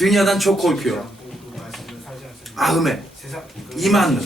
Dünyadan çok korkuyor. Ahmet, imanlı.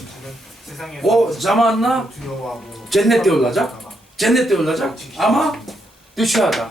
O zamanla cennette olacak. Cennette olacak ama dünyada.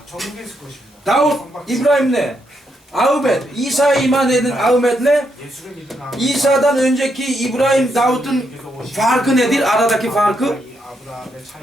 Davut, İbrahim'le Ahmet, İsa iman eden Ahmet'le İsa'dan önceki İbrahim Davut'un farkı nedir? Aradaki farkı?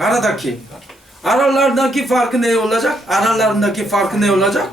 Aradaki. Aralarındaki farkı ne olacak? Aralarındaki farkı ne olacak?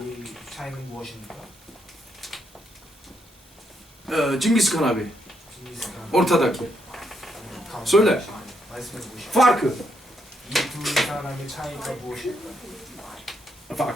Ee, Cengiz Khan abi. Ortadaki. Söyle. Farkı. Fark.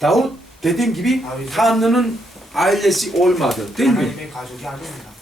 Davut dediğim gibi Tanrı'nın ailesi olmadı değil mi?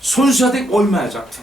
Sonsuza dek olmayacaktı.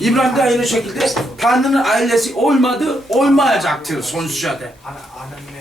İbrahim de aynı şekilde Tanrı'nın ailesi olmadı, olmayacaktır sonsuza dek.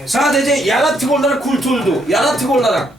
Sadece yaratık olarak kurtuldu. Yaratık olarak.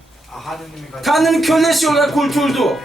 Tanrı'nın kölesi olarak kurtuldu.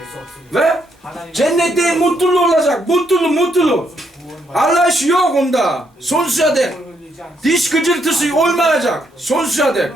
Ve cennette mutlu olacak. Mutlu mutlu. Allah işi yok onda. Sonsuza dek. Diş gıcırtısı olmayacak. Sonsuza dek.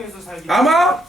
Ama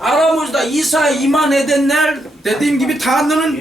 aramızda İsa'ya iman edenler dediğim gibi Tanrı'nın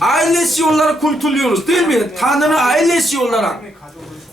ailesi olarak kurtuluyoruz değil mi? Tanrı'nın ailesi olarak.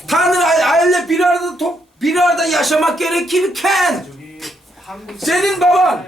Tanrı aile bir arada, bir arada yaşamak gerekirken 세린 바반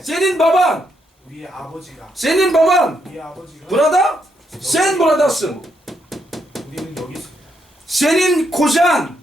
세린 바반 우리 아버지가 세린 바반 우리 아버지가 브라다 센 브라다스, 우리는 여기 있습니다. 세린 고잔!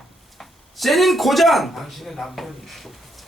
세린 고잔! 당신의 남편이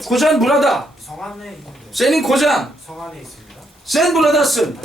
고잔 브라다 성 안에 있는데 세린 고잔! 성 안에 있습니다. 센 브라다스,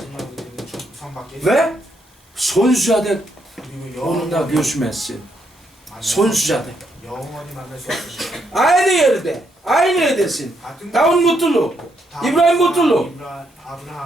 왜? 손수자들 오는 날 교수메스 손수자들. 영원히 만날 수 없습니다. 아이니에르데 Aynı edesin. Davun Mutulu, İbrahim Mutulu,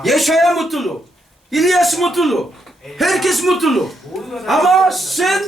Yaşaya Mutulu, İlyas Mutulu, herkes Mutulu. Ama sen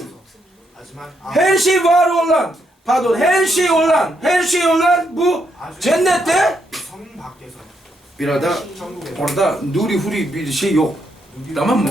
her şey var olan, pardon her şey olan, her şey olan bu cennette Birada orada nuri huri bir şey yok. Tamam mı?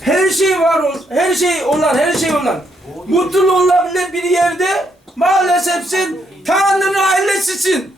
Her şey var, olan, her şey olan, her şey olan. Mutlu olabilen bir yerde Maalesef sen Tanrı'nın ailesisin.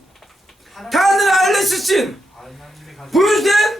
Tanrı'nın ailesisin. Bu yüzden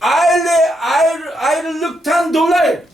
aile ayr, ayrılıktan dolayı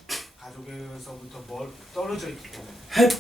hep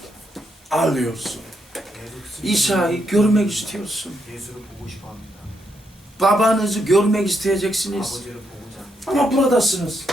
ağlıyorsun. İsa'yı görmek istiyorsun. Babanızı görmek isteyeceksiniz. Ama buradasınız.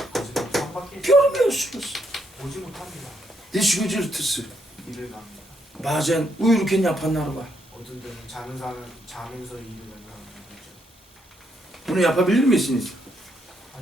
Görmüyorsunuz. Diş gücürtüsü 일을 갑니다. Bazen uyurken yapanlar var. 어떤 때는 자는 사람 자면서 일을 하는 사람도 있죠. Bunu yapabilir misiniz?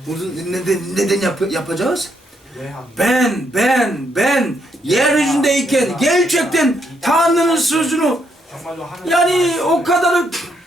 Bunu neden, neden yap- yapacağız? 왜 합니까? Ben, ben, ben yeryüzündeyken gerçekten Tanrı'nın sözünü 정말로 하는 yani o kadar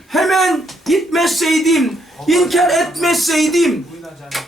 hemen gitmeseydim, inkar etmeseydim, 부인하지 않았다면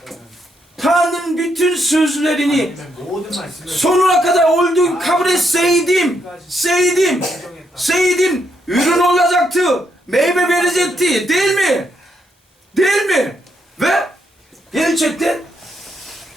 Tanrı'nın bütün sözlerini sonuna kadar olduğu kabul etseydim, seydim, seydim, ürün olacaktı, meyve verecekti, değil mi? Değil mi? Ve gerçekten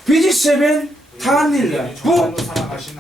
bizi seven Tanrı'yla bu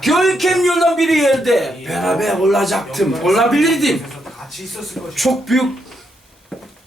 görkem yoldan bir yerde beraber olacaktım, olabilirdim. Çok büyük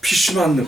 pişmanlık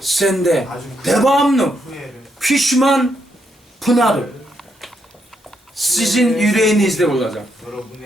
sende, devamlı pişman pınarı sizin yüreğinizde olacak.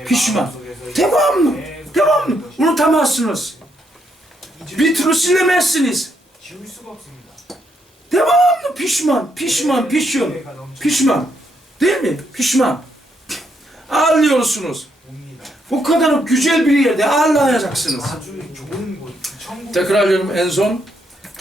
Pişman. Devamlı. Devamlı. Unutamazsınız. Bitrusilemezsiniz. Devamlı pişman, pişman, pişiyor. Pişman. Değil mi? Pişman. Ağlıyorsunuz. Bu kadar güzel bir yerde ağlayacaksınız. Tekrar diyorum en son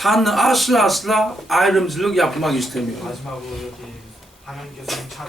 Tanrı asla asla ayrımcılık yapmak istemiyor.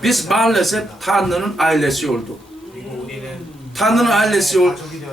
Biz maalesef Tanrı'nın ailesi olduk. Tanrı'nın ailesi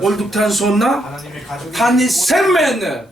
olduktan sonra Tanrı'yı sevmeyenler,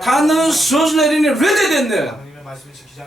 Tanrı'nın sözlerini reddedenler,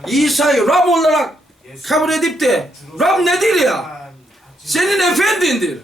İsa'yı Rab olarak kabul edip de Rab nedir ya? Senin efendindir.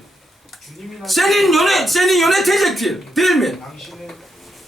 Senin yönet, senin yönetecektir. Değil mi?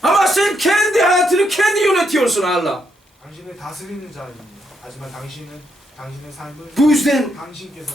Ama sen kendi hayatını kendi yönetiyorsun Allah. 당신을 다스리는 자입니다. 하지만 당신은 당신의 삶을 Bu yüzden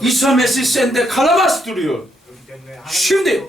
İsa Mesih sende kalamaz duruyor. Şimdi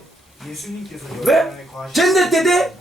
예수님께서 왜? 여러분의 거하시는 젠데 때대?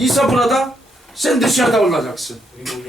İsa burada, sen dışarıda olacaksın. 그리고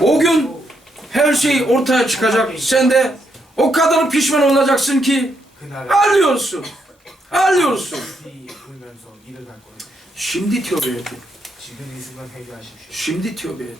O gün her şey ortaya çıkacak. Sen de o kadar pişman olacaksın ki 그날에 ağlıyorsun. Ağlıyorsun. Şimdi tövbe edin. Şimdi tövbe edin.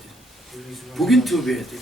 Bugün tövbe edin.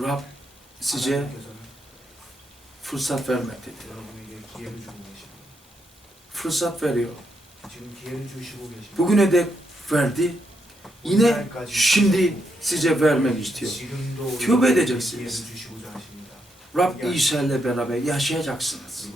Rab size fırsat vermektedir. Fırsat veriyor. Bugüne dek verdi. Yine şimdi size vermek istiyor. Tövbe edeceksiniz. Rab İsa ile beraber yaşayacaksınız.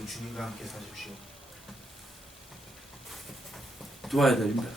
Твоя, да, ребята.